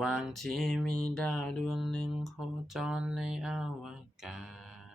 ว่างที่มีดาวดวงหนึ่งโคจรในอวกา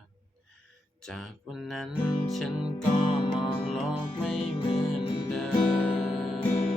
ศ จากวันนั้นฉันก็มองโลกไม่เหมือนเดิม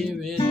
cheering.